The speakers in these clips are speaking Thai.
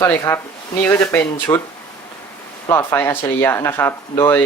สวัสดีครับ นี่ก็จะเป็นชุดหลอดไฟอัจฉริยะนะครับ โดย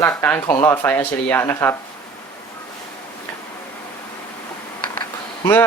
หลักการของหลอดไฟอัจฉริยะนะครับ เมื่อ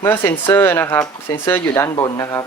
เมื่อเซ็นเซอร์นะครับ เซ็นเซอร์อยู่ด้านบนนะครับ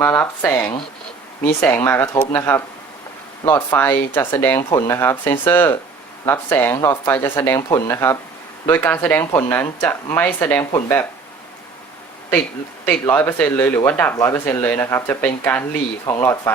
มารับแสงมีแสงมากระทบนะครับ หลอดไฟจะแสดงผลนะครับ เซ็นเซอร์ รับแสงหลอดไฟจะแสดงผลนะครับ โดยการแสดงผลนั้นจะไม่แสดงผลแบบติดติดร้อยเปอร์เซ็นเลยหรือว่าดับร้อยเปอร์เซ็นเลยนะครับ จะเป็นการหลีของหลอดไฟ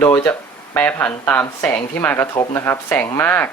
โดยจะแปรผันตามแสงที่มากระทบนะครับ แสงมาก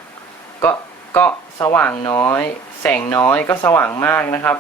ก็ก็สว่างน้อย แสงน้อยก็สว่างมากนะครับ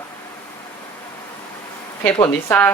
เหตุผลที่สร้าง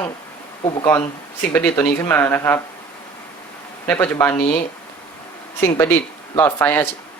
อุปกรณ์สิ่งประดิษฐ์ตัวนี้ขึ้นมานะครับ ในปัจจุบันนี้สิ่งประดิษฐ์หลอดไฟ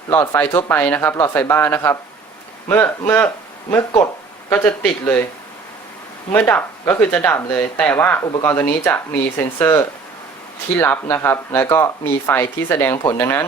หลอดไฟทั่วไปนะครับ หลอดไฟบ้านนะครับ เมื่อเมื่อเมื่อกดก็จะติดเลย เมื่อดับก็คือจะดับเลย แต่ว่าอุปกรณ์ตัวนี้จะมีเซ็นเซอร์ที่รับนะครับ แล้วก็มีไฟที่แสดงผลดังนั้น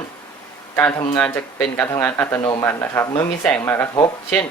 การทำงานจะเป็นการทำงานอัตโนมัตินะครับ เมื่อมีแสงมากระทบ เช่น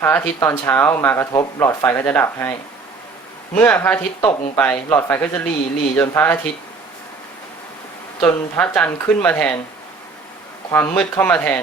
พระอาทิตย์ตอนเช้ามากระทบ หลอดไฟก็จะดับให้ เมื่อพระอาทิตย์ตกลงไป หลอดไฟก็จะหลีหลีจนพระอาทิตย์ จนพระจันทร์ขึ้นมาแทน ความมืดเข้ามาแทน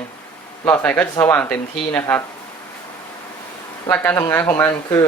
หลอดไฟก็จะสว่างเต็มที่นะครับ หลักการทำงานของมันคือ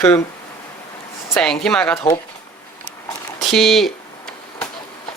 คือแสงที่มากระทบที่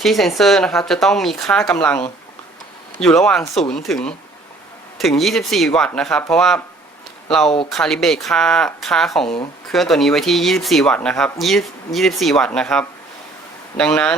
ที่เซ็นเซอร์นะครับ จะต้องมีค่ากำลังอยู่ระหว่าง 0 ถึงถึง 24 วัตต์นะครับ เพราะว่าเราคาลิเบตค่าค่าของเครื่องตัวนี้ไว้ที่ 24 วัตต์นะครับ20 24 วัตต์นะครับ ดังนั้น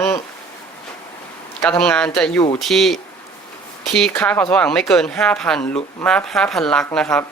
การทำงานจะอยู่ที่ ที่ค่าความสว่างไม่เกิน 5,000มาก5,000 ลักนะครับ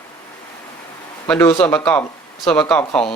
มาดูส่วนประกอบส่วนประกอบของ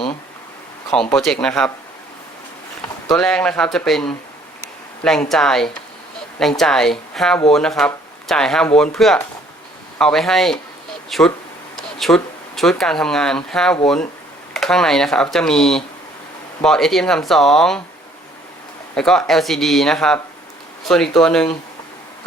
ของโปรเจกต์นะครับ ตัวแรกนะครับจะเป็นแรงจ่ายแรงจ่าย 5 โวลต์นะครับ จ่าย 5 โวลต์เพื่อเอาไปให้ชุดชุดชุดการทำงาน 5 โวลต์ข้างในนะครับ จะมีบอร์ด ATM32 แล้วก็ LCD นะครับ ส่วนอีกตัวหนึ่ง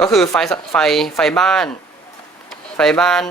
ก็คือไฟไฟไฟบ้าน ไฟบ้าน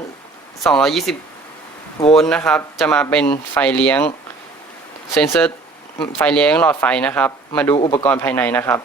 220 โวลต์นะครับ จะมาเป็นไฟเลี้ยงเซนเซอร์ไฟเลี้ยงหลอดไฟนะครับ มาดูอุปกรณ์ภายในนะครับ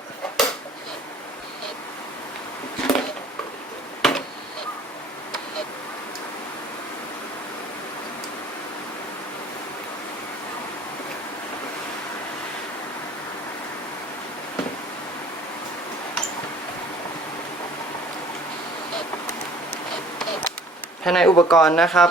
ภายในอุปกรณ์นะครับ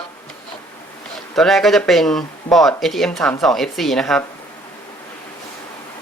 ตัวแรกก็จะเป็นบอร์ด ATM 3 2 F4 นะครับ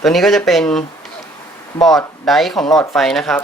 ตัวนี้ก็จะเป็นบอร์ดไดร์ของหลอดไฟนะครับ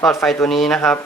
หลอดไฟตัวนี้นะครับ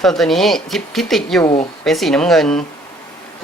ส่วนตัวนี้ที่ที่ติดอยู่เป็นสีน้ำเงิน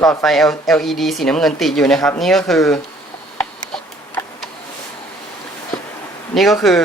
หลอดไฟ LED สีน้ำเงินติดอยู่นะครับ นี่ก็คือ นี่ก็คือ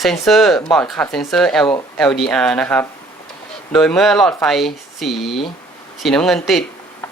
เซนเซอร์บอร์ดขับเซนเซอร์ LDR นะครับ โดยเมื่อหลอดไฟสีสีน้ำเงินติด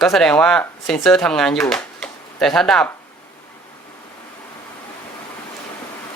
ก็แสดงว่าเซ็นเซอร์ทำงานอยู่ แต่ถ้าดับ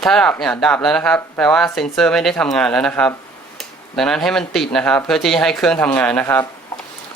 ถ้าดับเนี่ยดับแล้วนะครับ แปลว่าเซ็นเซอร์ไม่ได้ทำงานแล้วนะครับ ดังนั้นให้มันติดนะครับ เพื่อที่ให้เครื่องทำงานนะครับ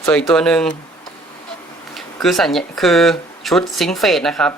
ส่วนอีกตัวหนึ่งคือสัญญาคือชุดซิงเฟสนะครับ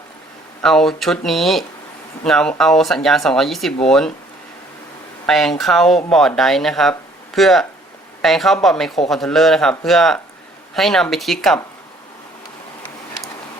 เอาชุดนี้นำเอาสัญญาณ 220 โวลต์แปลงเข้าบอร์ดไดนะครับ เพื่อ แปลงเข้าบอร์ดไมโครคอนโทรลเลอร์นะครับ เพื่อให้นำไปทิกกับ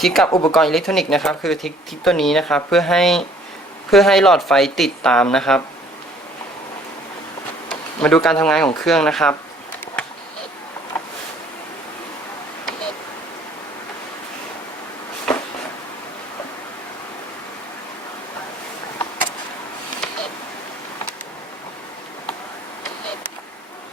ทิกกับอุปกรณ์อิเล็กทรอนิกส์นะครับ คือทิกทิกตัวนี้นะครับ เพื่อให้เพื่อให้หลอดไฟติดตามนะครับ มาดูการทำงานของเครื่องนะครับ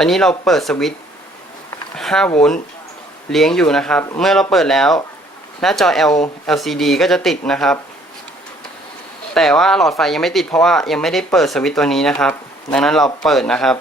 ตอนนี้เราเปิดสวิตช์5โวลต์เลี้ยงอยู่นะครับ เมื่อเราเปิดแล้ว หน้าจอ L LCD ก็จะติดนะครับ แต่ว่าหลอดไฟยังไม่ติดเพราะว่ายังไม่ได้เปิดสวิตช์ตัวนี้นะครับ ดังนั้นเราเปิดนะครับ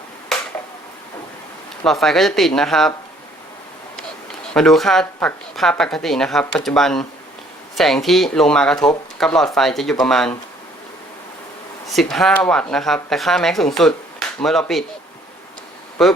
หลอดไฟก็จะติดนะครับ มาดูค่าปักภาพปกตินะครับ ปัจจุบันแสงที่ลงมากระทบกับหลอดไฟจะอยู่ประมาณ 15 วัตต์นะครับ แต่ค่าแม็กซ์สูงสุดเมื่อเราปิด ปุ๊บ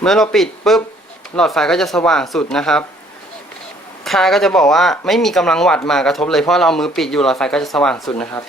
เมื่อเราปิดปุ๊บหลอดไฟก็จะสว่างสุดนะครับค่าก็จะบอกว่าไม่มีกำลังวัดมากระทบเลยเพราะเรามือปิดอยู่หลอดไฟก็จะสว่างสุดนะครับ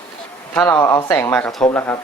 ถ้าเราเอาแสงมากระทบนะครับ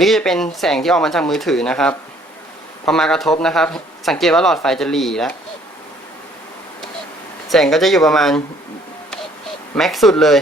นี่จะเป็นแสงที่ออกมาจากมือถือนะครับ พอมากระทบนะครับ สังเกตว่าหลอดไฟจะหลีแล้ว แสงก็จะอยู่ประมาณแม็กซ์สุดเลย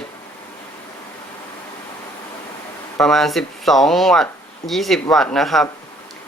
ประมาณ 12 วัตต์20 วัตต์นะครับ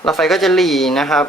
หลอดไฟก็จะหลีนะครับ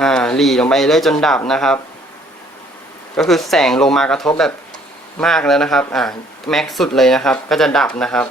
อ่าหลีลงไปเรื่อยจนดับนะครับ ก็คือแสงลงมากระทบแบบ มากแล้วนะครับ อ่าแม็กซ์สุดเลยนะครับ ก็จะดับนะครับ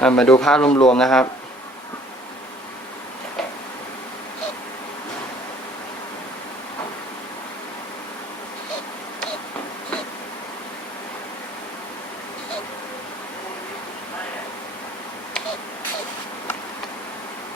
อ่ามาดูภาพรวมๆนะครับ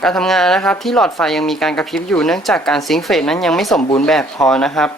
การทำงานนะครับที่หลอดไฟยังมีการกระพริบอยู่เนื่องจากการซิงเฟสนั้นยังไม่สมบูรณ์แบบพอนะครับ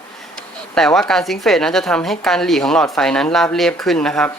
แต่ว่าการซิงเฟสนั้นจะทำให้การหลีของหลอดไฟนั้นราบเรียบขึ้นนะครับ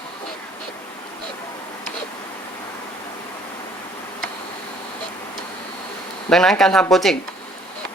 ดังนั้นการทำโปรเจกต์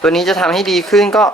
ตัวนี้จะทำให้ดีขึ้นก็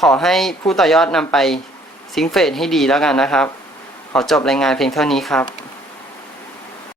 ขอให้ผู้ต่อยอดนำไปซิงเฟสให้ดีแล้วกันนะครับ ขอจบรายงานเพียงเท่านี้ครับ